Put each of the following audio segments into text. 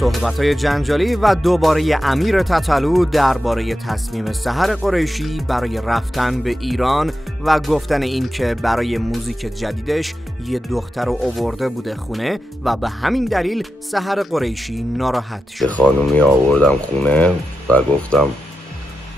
صحبت های جنجالی و دوباره امیر تطلو درباره تصمیم سحر قریشی برای رفتن به ایران و گفتن اینکه برای موزیک جدیدش یه دختر رو آورده بوده خونه و به همین دلیل سحر قریشی ناراحت شد. خانومی آوردم خونه و گفتم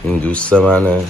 این دوست منه.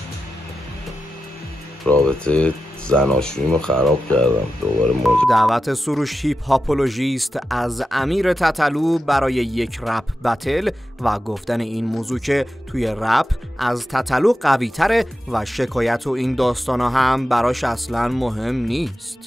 رابطه زناشویمو خراب کردم. دوباره موج دعوت سروش هیپ هاپولوژیست از امیر تتلو برای یک رپ battle و گفتن این موضوع که توی رپ از تتلو قوی تره و شکایت و این داستان هم براش اصلا مهم نیست.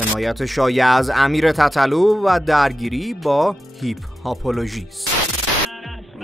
حمایت شایع از امیر تتلو و درگیری با هیپ هاپولوژیست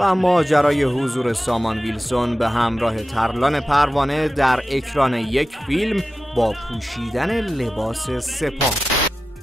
و ماجرای حضور سامان ویلسون به همراه ترلان پروانه در اکران یک فیلم با پوشیدن لباس سپاه.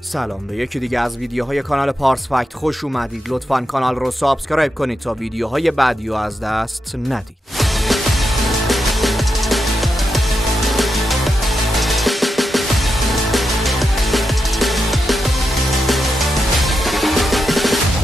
سلام به یکی دیگه از ویدیوهای کانال پارس فکت. خوش اومدید. لطفا کانال رو subscribe کنید تا ویدیوهای بعدی رو از دست ندید.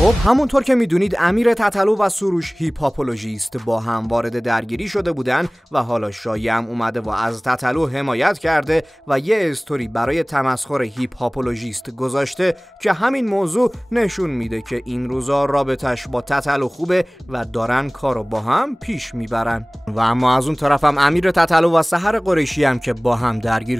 خب همونطور که می‌دونید امیر تتلو و سروش هیپ هاپولوژیست با هم وارد درگیری شده بودن و حالا شایعم اومده و از تتلو حمایت کرده و یه استوری برای تمسخر هیپ هاپولوژیست گذاشته که همین موضوع نشون میده که این روزا رابطش با تطلو خوبه و دارن کارو با هم پیش می‌برن. و اما از اون طرف هم امیر تطلو و سحر قریشی هم که با هم درگیر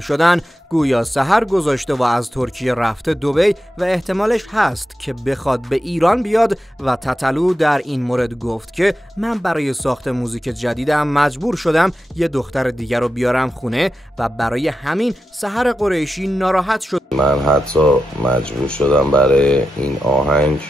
شدن گویا سحر گذاشته و از ترکیه رفته دوبی و احتمالش هست که بخواد به ایران بیاد و تتلو در این مورد گفت که من برای ساخت موزیک جدیدم مجبور شدم یه دختر دیگر رو بیارم خونه و برای همین سحر قریشی ناراحت شد. من حتی مجبور شدم برای این آهنگ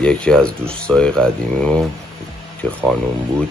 یکی از دوستای قدیمیمون که خانوم بود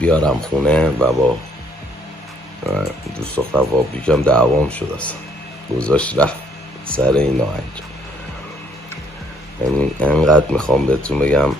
بیارم خونه و با دوست دختر وابلیکم دعوام شد اصلا. گذاشت رفت سر این آهنگ. یعنی انقدر می‌خوام بهتون بگم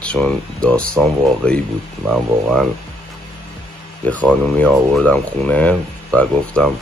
چون داستان واقعی بود. من واقعا یه خانومی آوردم خونه و گفتم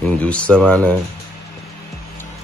این دوست منه.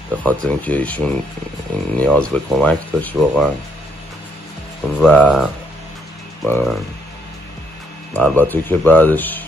به خاطر اینکه ایشون نیاز به کمک داشت واقعا. و البته که بعدش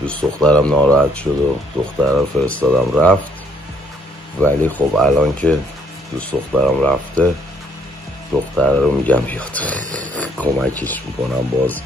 دوست دخترم ناراحت شد و دخترم فرستادم رفت. ولی خب الان که دوست دخترم رفته دختره رو میگم بیاد. کمکش می‌کنم باز.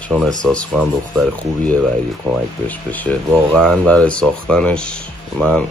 چون احساس کنم دختر خوبیه و اگه کمک بهش بشه. واقعا برای ساختنش من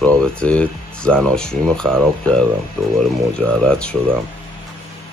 رابطه زناشویمو خراب کردم. دوباره مجرد شدم.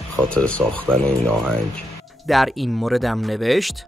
خاطر ساختن این آهنگ. در این موردم نوشت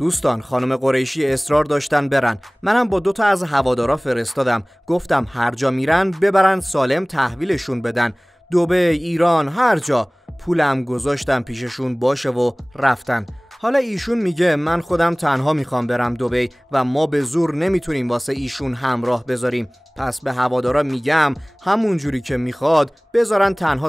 دوستان خانم قریشی اصرار داشتن برن. منم با دوتا از هوادارا فرستادم. گفتم هر جا میرن ببرن سالم تحویلشون بدن. دوبه ایران هر جا. پولم گذاشتم پیششون باشه و رفتن. حالا ایشون میگه من خودم تنها می‌خوام برم دوبی و ما به زور نمی‌تونیم واسه ایشون همراه بذاریم. پس به هوادارا میگم همون جوری که می‌خواد بذارن تنها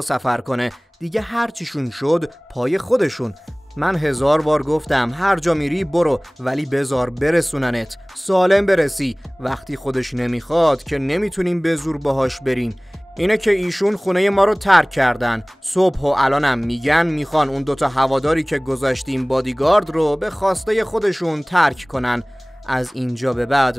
سفر کنه. دیگه هرچیشون شد پای خودشون. من هزار بار گفتم هر جا میری برو ولی بزار برسوننت. سالم برسی. وقتی خودش نمی‌خواد که نمی‌تونیم به زور باهاش بریم. اینه که ایشون خونه ما رو ترک کردن. صبح و الانم میگن می‌خوان اون دوتا هواداری که گذاشتیم بادیگارد رو به خواسته خودشون ترک کنن. از اینجا به بعد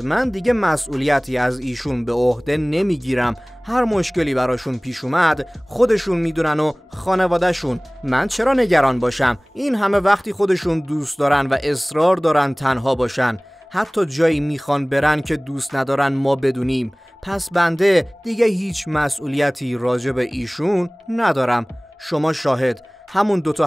من دیگه مسئولیتی از ایشون به عهده نمی‌گیرم. هر مشکلی براشون پیش اومد خودشون می‌دونن و خانوادهشون. من چرا نگران باشم؟ این همه وقتی خودشون دوست دارن و اصرار دارن تنها باشن. حتی جایی می‌خوان برن که دوست ندارن ما بدونیم. پس بنده دیگه هیچ مسئولیتی راجع به ایشون ندارم. شما شاهد همون دوتا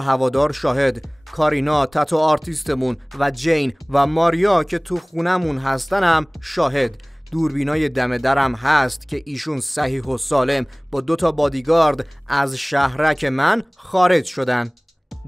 هوادار شاهد کارینا تتو آرتیستمون و جین و ماریا که تو خونمون هستنم شاهد. دوربینای دم درم هست که ایشون صحیح و سالم با دوتا بادیگارد از شهرک من خارج شدن.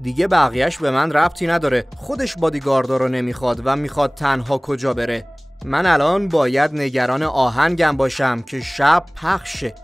دیگه بقیهش به من ربطی نداره. خودش بادیگاردا رو نمی‌خواد و می‌خواد تنها کجا بره. من الان باید نگران آهنگم باشم که شب پخشه.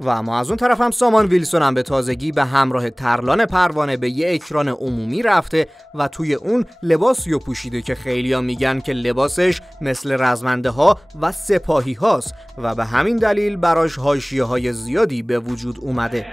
و اما از اون طرف هم سامان ویلسون هم به تازگی به همراه ترلان پروانه به یه اکران عمومی رفته و توی اون لباسی رو پوشیده که خیلیا میگن که لباسش مثل رزمنده ها و سپاهی هاست و به همین دلیل براش حاشیه های زیادی به وجود اومده.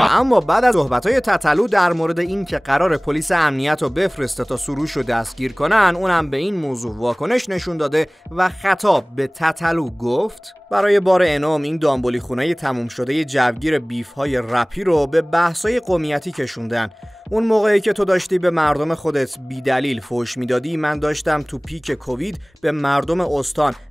و اما بعد از صحبت‌های تتلو در مورد این که قرار پلیس امنیت رو بفرسته تا سروش رو دستگیر کنن اونم به این موضوع واکنش نشون داده و خطاب به تتلو گفت برای بار انام این دامبولی خونه تموم شده جوگیر بیف های رپی رو به بحثای قومیتی کشوندن. اون موقعی که تو داشتی به مردم خودت بیدلیل فوش می‌دادی من داشتم تو پیک کووید به مردم استان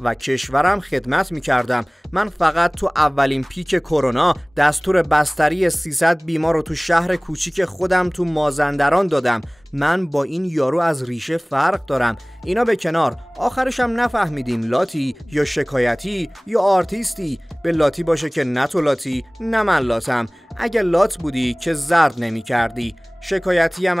و کشورم خدمت می‌کردم. من فقط تو اولین پیک کرونا دستور بستری 300 بیمار رو تو شهر کوچیک خودم تو مازندران دادم. من با این یارو از ریشه فرق دارم. اینا به کنار. آخرشم نفهمیدیم لاتی یا شکایتی یا آرتیستی. به لاتی باشه که نه تو لاتی نه من لاتم. اگه لات بودی که زرد نمی کردی شکایتی هم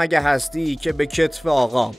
اگه هستی که به کتف آقا.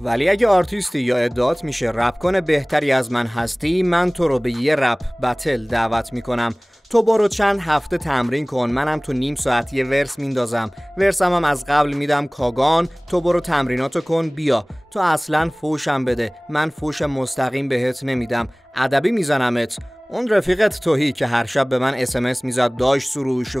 ولی اگه آرتیستی یا ادعات میشه رپ کن بهتری از من هستی من تو رو به یه رپ battle دعوت می‌کنم. تو برو چند هفته تمرین کن منم تو نیم ساعت یه ورس میندازم. ورسم هم از قبل میدم کاگان تو برو تمریناتو کن بیا. تو اصلا فوشم بده من فوش مستقیم بهت نمیدم. ادبی میزنمت. اون رفیقت توهی که هر شب به من اسمس می‌زد داشت سروش و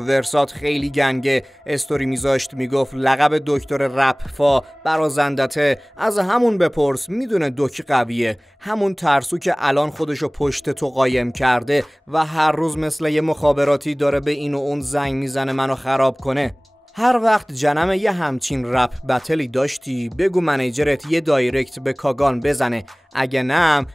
ورسات خیلی گنگه. استوری میذاشت می‌گفت لقب دکتر رپ فا برازندته از همون بپرس می‌دونه دوکی قویه. همون ترسو که الان خودشو پشت تو قایم کرده و هر روز مثل یه مخابراتی داره به این و اون زنگ می‌زنه منو خراب کنه. هر وقت جنم یه همچین رپ بتلی داشتی بگو منیجرت یه دایرکت به کاگان بزنه. اگه نه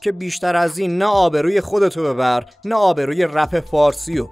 که بیشتر از این نه آبروی خودتو ببر نه آبروی رپ فارسیو.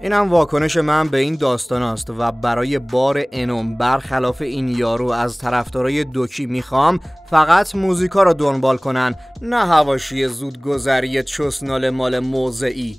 اینم واکنش من به این داستان است و برای بار انوم برخلاف این یارو از طرفدارای دوکی می‌خوام فقط موزیکا رو دنبال کنن نه هواشی زودگذری چسنال مال موضعی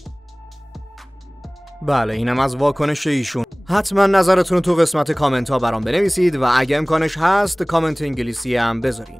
بله اینم از واکنش ایشون. حتما نظرتون تو قسمت کامنت ها برام بنویسید و اگه امکانش هست کامنت انگلیسی هم بذارین.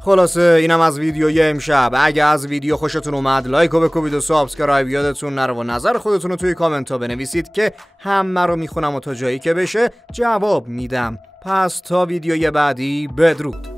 خلاصه اینم از ویدیوی امشب. اگه از ویدیو خوشتون اومد لایک و بکوبید و subscribe یادتون نره و نظر خودتون رو توی کامنت ها بنویسید که همه رو می‌خونم و تا جایی که بشه جواب میدم. پس تا ویدیوی بعدی بدرود.